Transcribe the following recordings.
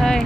Hi.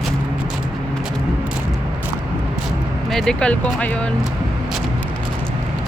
Medical ko ngayon.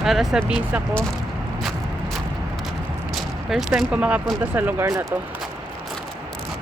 Para sa visa ko. First time ko makapunta sa lugar na to.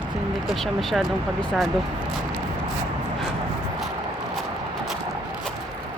Kasi hindi ko siya masyadong kabisado.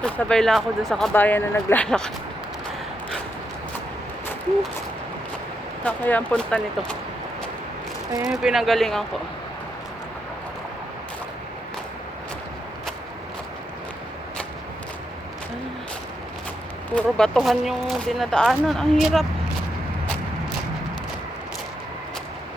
Sasabay lang ako dun sa kabayan na naglalakad. Saan kaya ang punta nito? Ayun yung pinanggalingan ko. Puro batuhan yung dinadaanan. Ang hirap.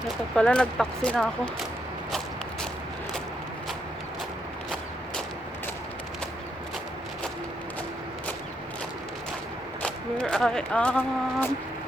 Dapat pala nagtaksi na ako. Where I am.